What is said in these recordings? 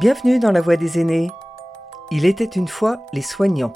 Bienvenue dans la voie des aînés. Il était une fois les soignants.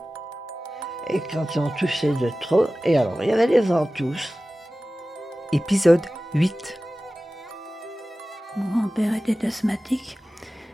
Et quand on toussait de trop, et alors il y avait les ventouses. Épisode 8. Mon grand-père était asthmatique.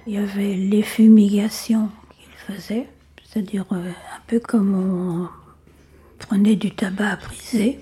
Il y avait les fumigations qu'il faisait, c'est-à-dire euh, un peu comme on prenait du tabac à priser.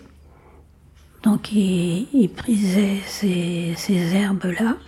Donc il, il prisait ces, ces herbes-là.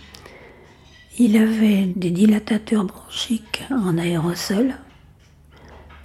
Il avait des dilatateurs bronchiques en aérosol.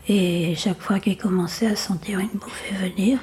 Et chaque fois qu'il commençait à sentir une bouffée venir,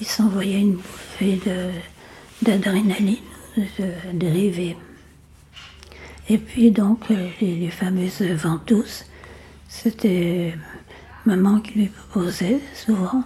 il s'envoyait une bouffée d'adrénaline dérivée. Et puis donc euh, les, les fameuses ventouses, c'était maman qui lui proposait souvent.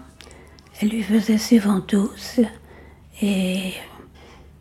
Elle lui faisait ses ventouses et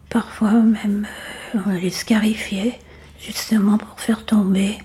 parfois même euh, on les scarifiait justement pour faire tomber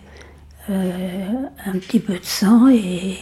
euh, un petit peu de sang et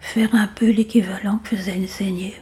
faire un peu l'équivalent que faisait une saignée.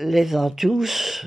Les ventouses,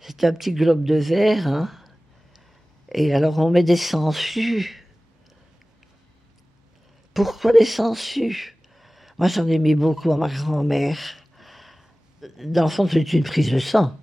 c'est un petit globe de verre, hein. Et alors on met des sangsues. Pourquoi des sangsues? Moi j'en ai mis beaucoup à ma grand-mère. Dans le fond, c'est une prise de sang.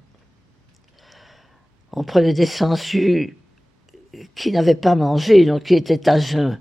On prenait des sangsues qui n'avaient pas mangé, donc qui étaient à jeun,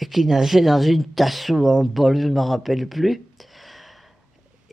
et qui nageaient dans une tasse ou un bol, je ne me rappelle plus.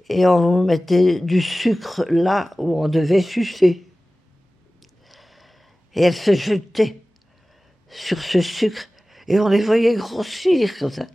Et on mettait du sucre là où on devait sucer. Et elles se jetaient sur ce sucre, et on les voyait grossir comme ça.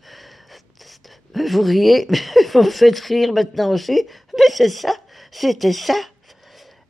Vous riez, vous me faites rire maintenant aussi, mais c'est ça, c'était ça.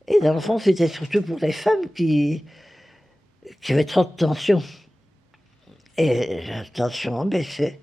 Et dans le fond, c'était surtout pour les femmes qui, avaient trop de tension. Et la tension baissait.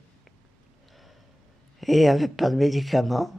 Et il n'y avait pas de médicaments.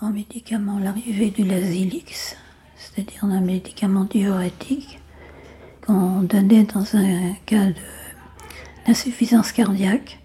En médicament, l'arrivée du Lazilix, c'est-à-dire un médicament diurétique qu'on donnait dans un cas d'insuffisance cardiaque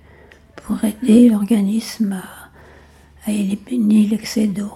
pour aider l'organisme à, à éliminer l'excès d'eau.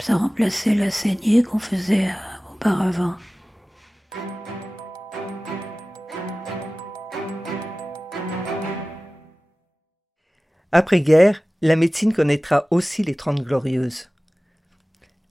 Ça remplaçait la saignée qu'on faisait euh, Après-guerre, la médecine connaîtra aussi les Trente Glorieuses.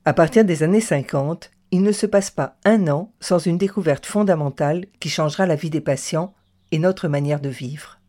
À partir des années 50, il ne se passe pas un an sans une découverte fondamentale qui changera la vie des patients et notre manière de vivre.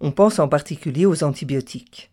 On pense en particulier aux antibiotiques.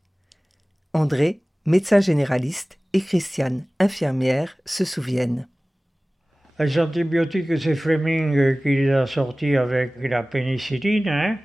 André, médecin généraliste, et Christiane, infirmière, se souviennent. Les antibiotiques, c'est Fleming qui les a sortis avec la pénicilline. Hein.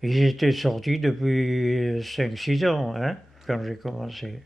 Ils étaient sortis depuis 5-6 ans, hein, quand j'ai commencé.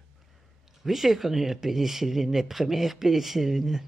Oui, j'ai connu la pénicilline, les premières pénicillines.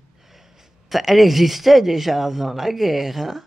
Elle existait déjà avant la guerre, hein,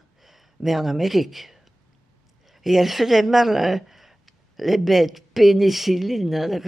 mais en Amérique. Et elle faisait mal, les bêtes pénicilline. hein,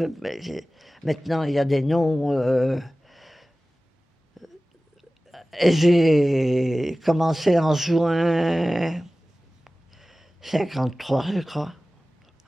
Maintenant, il y a des noms. euh, j'ai commencé en juin 53, je crois,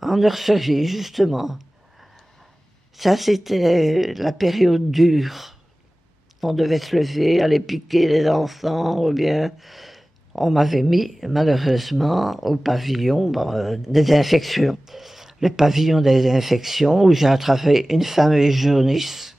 en nurserie, justement. Ça, c'était la période dure. On devait se lever, aller piquer les enfants, ou bien on m'avait mis, malheureusement, au pavillon euh, des infections. Le pavillon des infections, où j'ai attrapé une fameuse jaunisse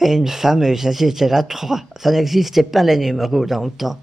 et une fameuse, elles étaient là trois. Ça n'existait pas les numéros dans le temps.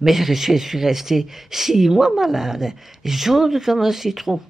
Mais je suis restée six mois malade, jaune comme un citron.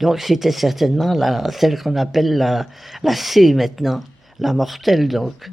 Donc c'était certainement la, celle qu'on appelle la, la C maintenant, la mortelle donc.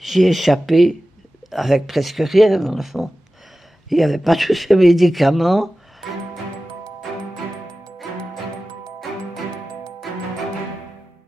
J'y ai échappé avec presque rien dans le fond. Il n'y avait pas tous ces médicaments.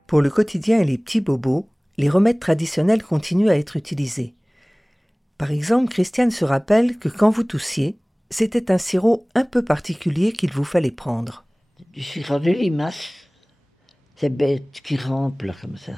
Pour le quotidien et les petits bobos, les remèdes traditionnels continuent à être utilisés. Par exemple, Christiane se rappelle que quand vous toussiez, c'était un sirop un peu particulier qu'il vous fallait prendre. Du sirop de limace, ces bêtes qui rampent là, comme ça.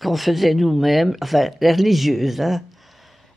Qu'on faisait nous-mêmes, enfin les religieuses, hein.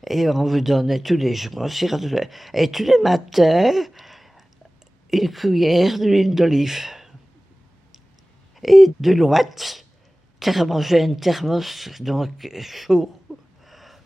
Et on vous donnait tous les jours sirop de Et tous les matins, une cuillère d'huile d'olive. Et de l'ouate, thermogène, thermos, donc chaud,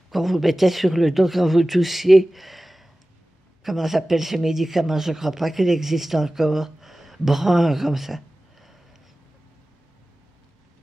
qu'on vous mettait sur le dos quand vous toussiez. Comment s'appellent ces médicaments Je ne crois pas qu'il existe encore. Brun comme ça.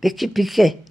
Mais qui piquait.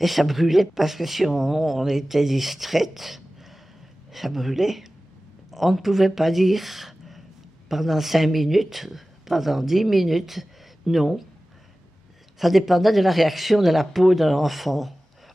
Et ça brûlait parce que si on, était distraite, ça brûlait. On ne pouvait pas dire pendant cinq minutes, pendant dix minutes, non. Ça dépendait de la réaction de la peau d'un enfant.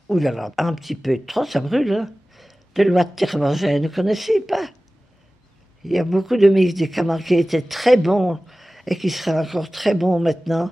Ou là un petit peu trop, ça brûle. Hein. De loi de thermogène, vous ne connaissez pas? Il y a beaucoup de médicaments qui étaient très bons et qui seraient encore très bons maintenant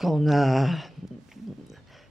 qu'on a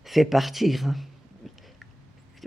fait partir. Hein.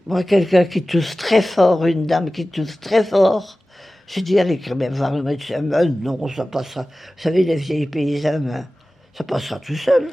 Moi, quelqu'un qui tousse très fort, une dame qui tousse très fort, j'ai dit, allez quand même voir le médecin. non, ça passera. Vous savez, les vieilles paysans, ça passera tout seul.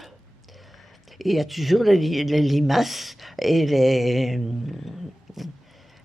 Il y a toujours les, limaces et les,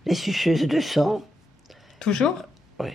les suceuses de sang. Toujours? Oui.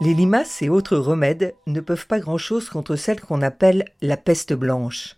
Les limaces et autres remèdes ne peuvent pas grand-chose contre celle qu'on appelle la peste blanche.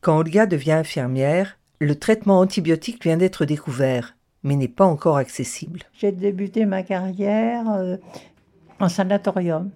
Quand Olga devient infirmière, le traitement antibiotique vient d'être découvert, mais n'est pas encore accessible. J'ai débuté ma carrière euh, en sanatorium,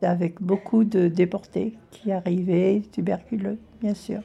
avec beaucoup de déportés qui arrivaient, tuberculeux, bien sûr.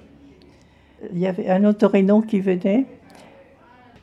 Il y avait un otorino qui venait,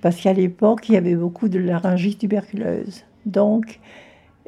parce qu'à l'époque, il y avait beaucoup de laryngite tuberculeuse. Donc,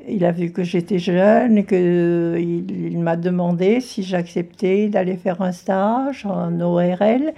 il a vu que j'étais jeune et qu'il il, m'a demandé si j'acceptais d'aller faire un stage en ORL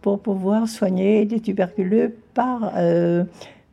pour pouvoir soigner des tuberculeux par euh,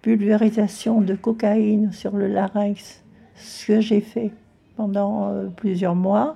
pulvérisation de cocaïne sur le larynx. Ce que j'ai fait pendant euh, plusieurs mois.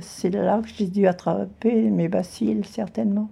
C'est là que j'ai dû attraper mes bacilles, certainement.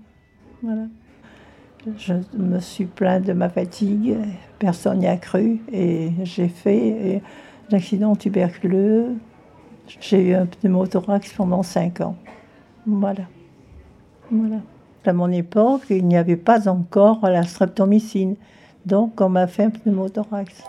Voilà. Je me suis plaint de ma fatigue, personne n'y a cru et j'ai fait l'accident tuberculeux. J'ai eu un pneumothorax pendant 5 ans. Voilà. Voilà. À mon époque, il n'y avait pas encore la streptomycine. Donc, on m'a fait un pneumothorax.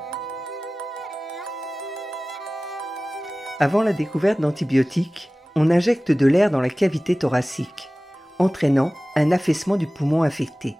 Avant la découverte d'antibiotiques, on injecte de l'air dans la cavité thoracique, entraînant un affaissement du poumon affecté.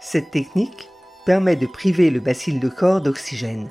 Cette technique permet de priver le bacille de corps d'oxygène.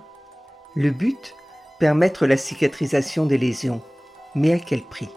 Le but Permettre la cicatrisation des lésions. Mais à quel prix?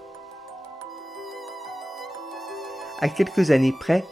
À quelques années près,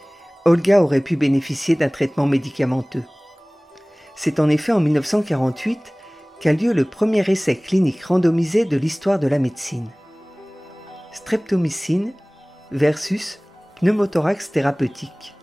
Olga aurait pu bénéficier d'un traitement médicamenteux. C'est en effet en 1948 qu'a lieu le premier essai clinique randomisé de l'histoire de la médecine. Streptomycine versus pneumothorax thérapeutique.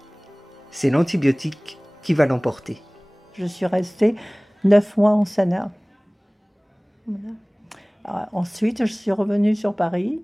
C'est l'antibiotique qui va l'emporter. Je suis restée neuf mois en Sana ensuite, je suis revenue sur Paris.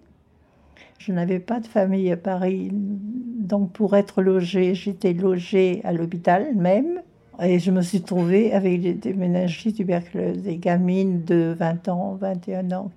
Je n'avais pas de famille à Paris, donc pour être logée, j'étais logée à l'hôpital même. Et je me suis trouvée avec des, méningites tuberculeuses, des gamines de 20 ans, 21 ans,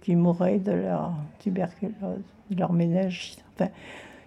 qui mouraient de leur tuberculose, de leur méningite. Enfin,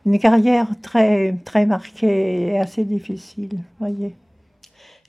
une carrière très, très marquée et assez difficile, voyez.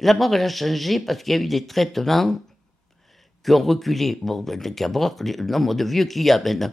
La mort, elle a changé parce qu'il y a eu des traitements qui ont reculé. Bon, qu'importe le nombre de vieux qu'il y a maintenant.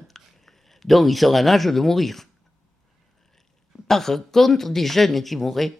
Donc ils sont à l'âge de mourir. Par contre, des jeunes qui mouraient,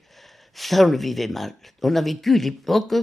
ça on le vivait mal. On a vécu l'époque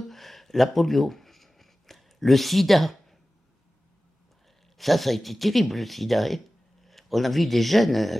la polio, le sida. Ça, ça a été terrible, le sida. Hein. on a vu des jeunes, euh,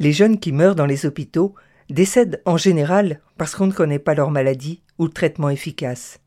Les jeunes qui meurent dans les hôpitaux décèdent en général parce qu'on ne connaît pas leur maladie ou le traitement efficace.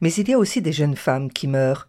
Mais il y a aussi des jeunes femmes qui meurent.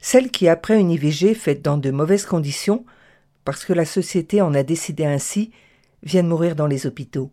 Celles qui, après une IVG faite dans de mauvaises conditions, parce que la société en a décidé ainsi, viennent mourir dans les hôpitaux.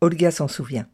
Olga s'en souvient.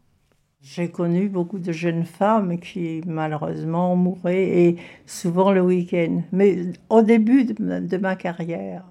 J'ai connu beaucoup de jeunes femmes qui malheureusement mouraient et souvent le week-end. Mais au début de ma carrière,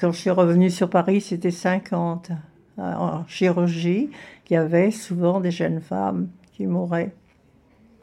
quand je suis revenue sur Paris, c'était 50. Euh, en chirurgie, il y avait souvent des jeunes femmes qui mouraient.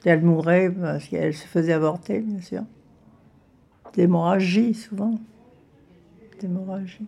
Elles mouraient parce qu'elles se faisaient avorter, bien sûr. D'hémorragie, souvent. D'hémorragie.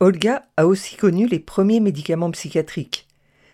Olga a aussi connu les premiers médicaments psychiatriques,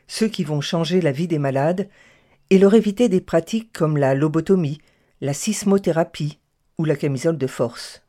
ceux qui vont changer la vie des malades et leur éviter des pratiques comme la lobotomie, la sismothérapie, ou la camisole de force.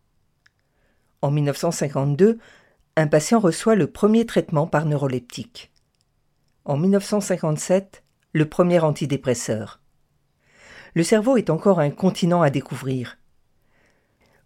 En 1952, un patient reçoit le premier traitement par neuroleptique. En 1957, le premier antidépresseur. Le cerveau est encore un continent à découvrir.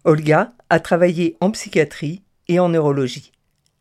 Olga a travaillé en psychiatrie et en neurologie.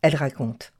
Elle raconte.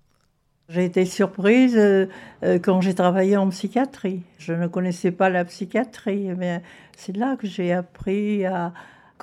J'ai été surprise euh, euh, quand j'ai travaillé en psychiatrie. Je ne connaissais pas la psychiatrie, mais c'est là que j'ai appris à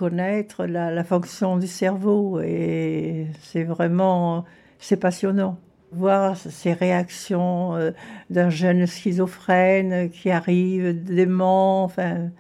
connaître la, fonction du cerveau et c'est vraiment c'est passionnant. Voir ces réactions euh, d'un jeune schizophrène qui arrive dément, enfin,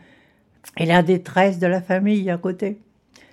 et la détresse de la famille à côté.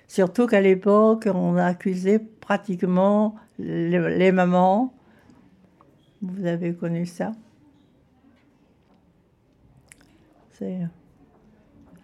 Surtout qu'à l'époque, on a accusé pratiquement les, mamans. Vous avez connu ça?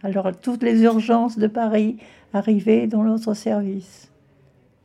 Alors, toutes les urgences de Paris arrivaient dans notre service.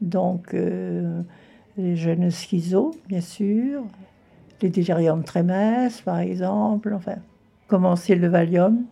Donc, euh, les jeunes schizos, bien sûr, les déliriums trémestres, par exemple, enfin, commencer le Valium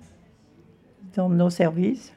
dans nos services.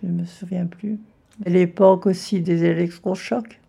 Je ne me souviens plus. L'époque aussi des électrochocs.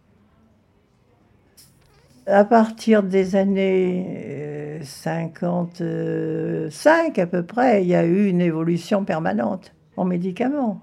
À partir des années 55 euh, à peu près, il y a eu une évolution permanente en médicaments.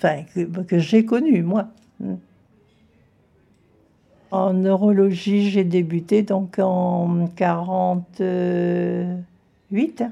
Que, j'ai connu, moi. En neurologie, j'ai débuté donc en 48.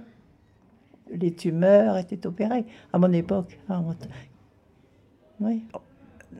Les tumeurs étaient opérées à mon époque. Oui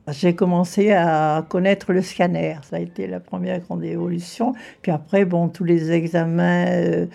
j'ai commencé à connaître le scanner. Ça a été la première grande évolution. Puis après, bon, tous les examens euh,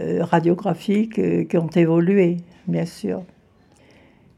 euh, radiographiques euh, qui ont évolué, bien sûr.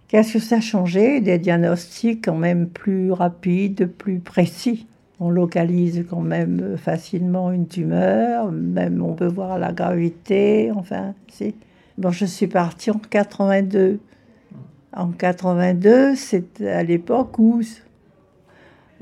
Qu'est-ce que ça a changé? Des diagnostics quand même plus rapides, plus précis. On localise quand même facilement une tumeur, même on peut voir la gravité, enfin, si. Bon, je suis partie en 82. En 82, c'est à l'époque où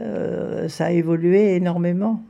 euh, ça a évolué énormément.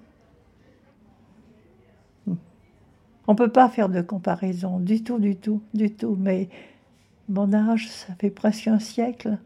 On ne peut pas faire de comparaison, du tout, du tout, du tout. Mais mon âge, ça fait presque un siècle.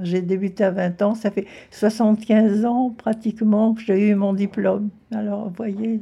J'ai débuté à 20 ans, ça fait 75 ans pratiquement que j'ai eu mon diplôme. Alors, voyez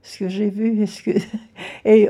ce que j'ai vu. Et, ce que... et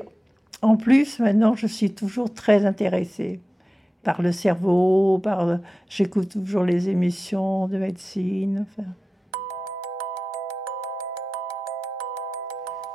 en plus, maintenant, je suis toujours très intéressée par le cerveau, par j'écoute toujours les émissions de médecine.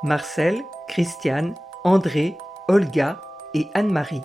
Marcel, Christiane, André, Olga et Anne-Marie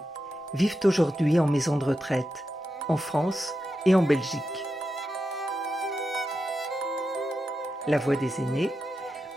vivent aujourd'hui en maison de retraite, en France et en Belgique. La Voix des aînés,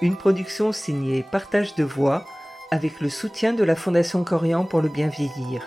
une production signée Partage de voix avec le soutien de la Fondation Corian pour le bien vieillir.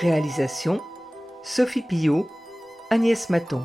Réalisation Sophie Pillot, Agnès Maton.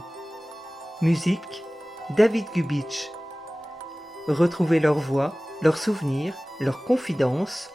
Musique David Gubitsch. Retrouvez leurs voix, leurs souvenirs, leurs confidences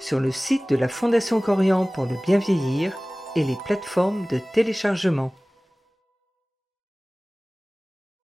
sur le site de la Fondation Corian pour le bien vieillir et les plateformes de téléchargement.